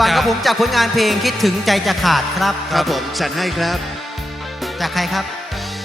ฟังกับผมจากผลงานเพลงคิดถึงใจจะขาดครับครับผมจัดให้ครับ จากใครครับ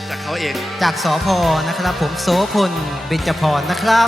จากเขาเอง จากสอพนะครับ ผมโสพลเบญจพรนะครับ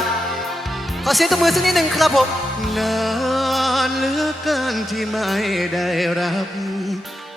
ขอเสียงตบมือสักนิดหนึ่งครับผมนานเหลือเกินที่ไม่ได้รับ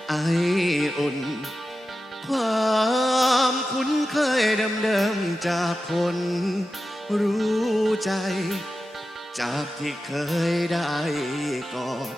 ไออุ่น ความคุ้นเคยเดิมๆจากคนรู้ใจ จากที่เคยได้กอด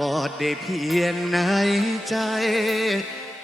กอดได้เพียงในใจ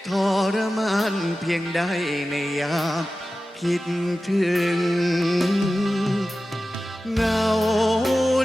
ทรมานเพียงใดในยามคิดถึงเงา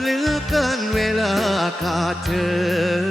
เหลือเกินเวลาขาดเธอ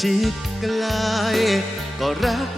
ชิดไกลก็รัก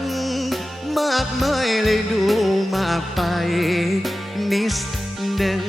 มากไม่เลยดูมากไป นิดหนึ่ง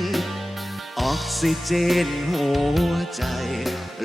ออกซิเจนหัวใจ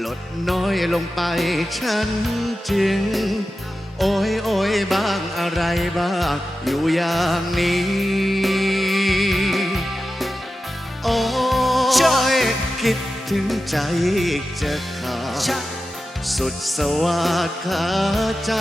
ลดน้อยลงไปฉันจึง โอ้ยโอ้ยบ้างอะไรบ้างอยู่อย่างนี้ โอ้ยคิดถึงใจจะขาดสุดสวัสดขาใจ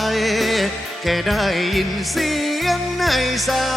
แค่ได้ยินเสียงในสา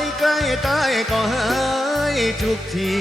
ยใกล้ใต้ก็หายทุกที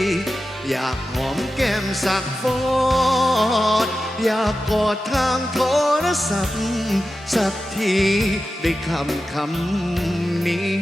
อยากหอมแก้มสักฟอด อยากกอดทางโทรศัพท์ สักทีได้คำคำนี้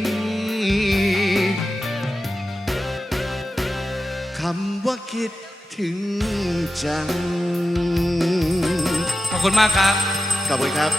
คำว่าคิดถึงจัง ขอบคุณมากครับ ขอบคุณครับ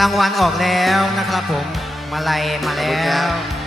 รางวัลออกแล้วนะครับผม มาลัยมาขอบคุณคแล้รัว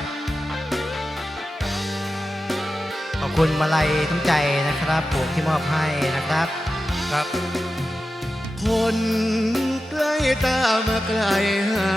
คุณมาลัยทั้งใจนะครับผมที่มอบให้นะครับครับคนใกล้ตามาไกลหา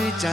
ยใจ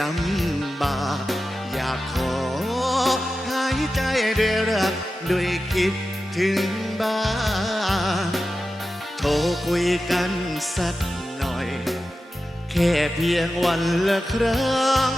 ลำบากอยากขอหายใจด้วยรักด้วยคิดถึงบ้างโทรคุยกันสักหน่อย แค่เพียงวันละครั้ง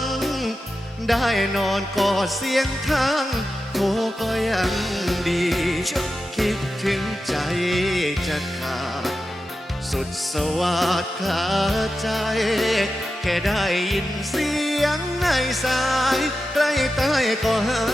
ได้นอนกอดเสียงทาง โทรก็ยังดี คิดถึงใจจะขาด สุดสวัสดขาใจ แค่ได้ยินเสียงในสายใกล้ใต้ก็หา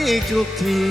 ยทุกที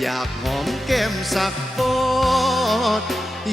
อยากหอมแก้มสักปอด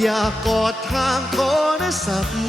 อยากกอดทางโทรศัพท์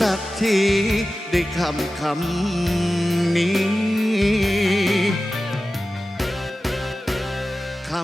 สักทีได้คำคำนี้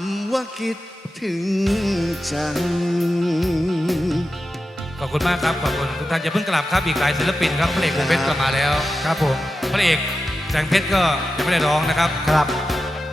ำว่าคิดถึงจัง ขอบคุณมากครับ ขอบคุณทุกท่านอย่าเพิ่งกลับครับอีกหลายศิลปินครับพระเอกคงเพชรก็มาแล้วครับผมพระเอกแสงเพชรก็ยังไม่ได้ร้องนะครับ ครับ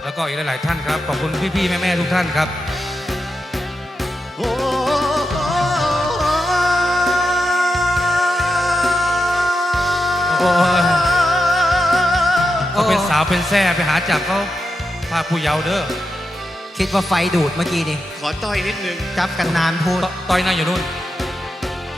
แล้วก็อีกหลายๆท่านครับขอบคุณพี่ๆแม่ๆทุกท่านครับโอ้โหโอ้ยเขาเป็นสาวเป็นแซ่ไปหาจับเขาพาผู้เยาว์เด้อ คิดว่าไฟดูดเมื่อกี้นี่ขอต้อยนิดนึง จับกันนานพูด ตต้อยนั่งอยู่นู่น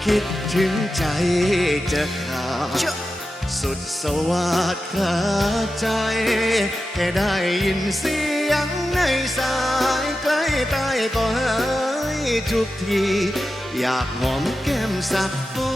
คิดถึงใจจะขาดสุดสวัสดขาใจ แค่ได้ยินเสียงในสายใกล้ใต้ก็หายทุกที อยากหอมแก้มสักฟอ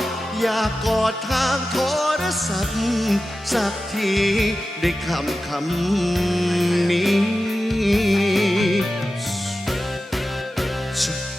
ด อยากกอดทางโทรศัพท์สักทีได้คำคำนี้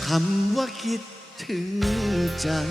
คำว่าคิดถึงจัง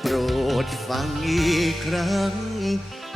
โปรดฟังอีกครั้ง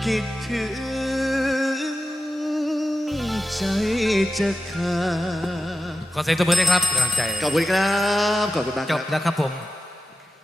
คิดถึงใจจะขาดขอเสียงตบมือด้วยครับกำลังใจขอบคุณครับ ขอบคุณมากจครับบ แล้วครับผม